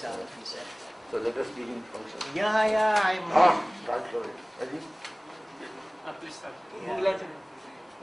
Savatthi, sir. So let us begin function. Yeah, yeah, I'm. Ah, start for it. Ready? Ah, please start. Yeah.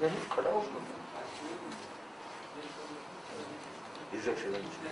Then he's cut out. His Excellency.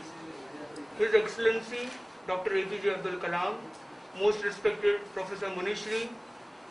His Excellency, Dr. APJ Abdul Kalam, most respected Professor Munishri,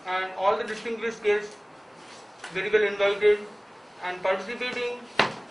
and all the distinguished guests very well invited and participating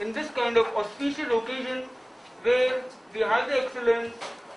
in this kind of auspicious occasion where we have the excellence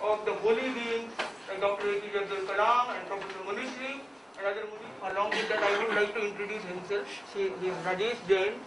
of the holy beings Dr. APJ Abdul Kalam and Professor Munishri and other Munish. Along with that, I would like to introduce himself. He is Rajesh Jain,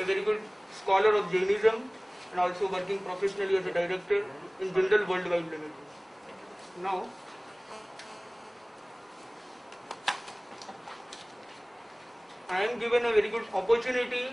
a very good scholar of Jainism and also working professionally as a director in General Worldwide Limited. Now, I am given a very good opportunity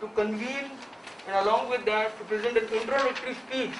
to convene and along with that to present an introductory speech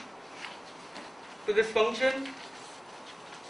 to this function.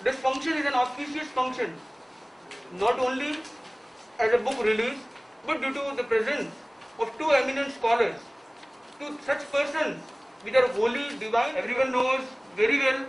This function is an auspicious function, not only as a book release, but due to the presence of two eminent scholars, two such persons which are holy, divine, everyone knows very well,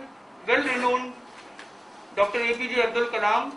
well renowned Dr. APJ Abdul Kalam,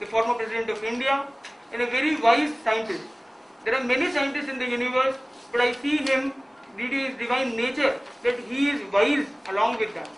the former president of India, and a very wise scientist. There are many scientists in the universe, but I see him due to his divine nature that he is wise along with them.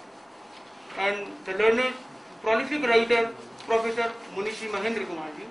And the learned, prolific writer, Professor Munishi Mahendra Kumarji.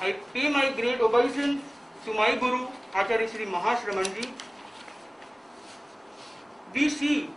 I pay my great obeisance to my Guru, Acharya Sri Mahashramanji. We see,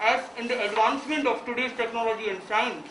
as in the advancement of today's technology and science,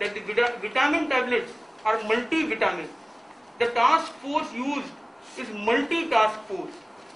that the vitamin tablets are multivitamin. The task force used is multi-task force,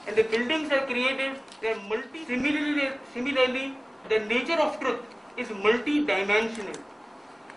and the buildings are created. They are multi. Similarly, similarly, the nature of truth is multi-dimensional.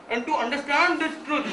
And to understand this truth,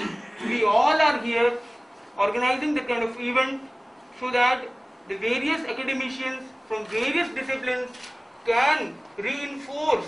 we all are here organizing the kind of event so that the various academicians from various disciplines can reinforce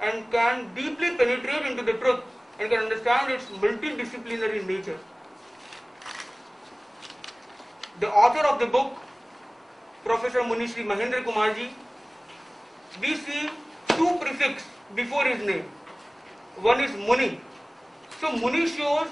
and can deeply penetrate into the truth and can understand its multidisciplinary nature. The author of the book, Professor Munishri Mahendra Kumarji, we see two prefix before his name. One is Muni. So Muni shows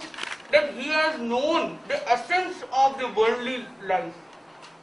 that he has known the essence of the worldly life.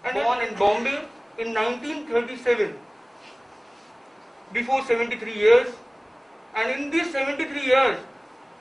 And born in Bombay in 1937, before 73 years. And in these 73 years,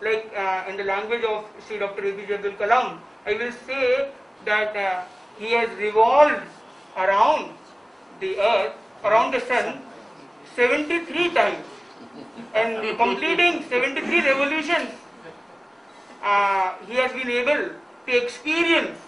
like uh, in the language of Sri Dr. APJ Abdul Kalam, I will say that uh, he has revolved around the earth, around the sun, 73 times and completing 73 revolutions, uh, he has been able to experience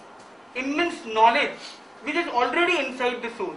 immense knowledge which is already inside the soul.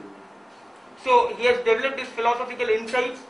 So he has developed his philosophical insights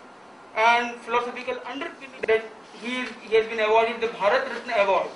and philosophical underpinning that he, is, he has been awarded the Bharat Ratna Award.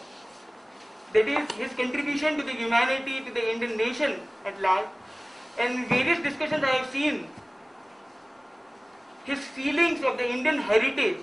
That is his contribution to the humanity, to the Indian nation at large. And various discussions I have seen his feelings of the Indian heritage,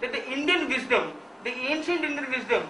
that the Indian wisdom, the ancient Indian wisdom,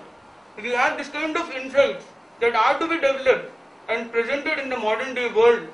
we have this kind of insights that are to be developed and presented in the modern day world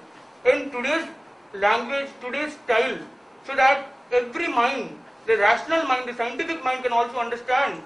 in today's language, today's style, so that every mind, the rational mind, the scientific mind can also understand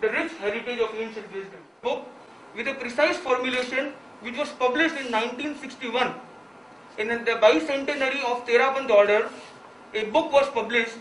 the rich heritage of ancient wisdom. Book with a precise formulation which was published in 1961 in the bicentenary of Terapanth order, a book was published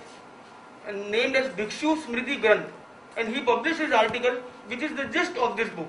and named as Bhikshu Smriti Granth and he published his article which is the gist of this book.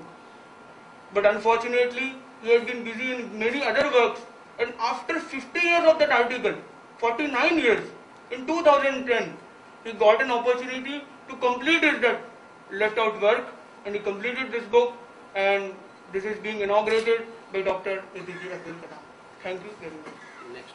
But unfortunately, he has been busy in many other works and after 50 years of that article, 49 years, in 2010, he got an opportunity to complete his left out work and he completed this book and this is being inaugurated by Dr. APJ Abdul Kalam. Thank you very much. Next.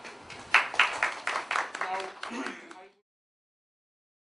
Now,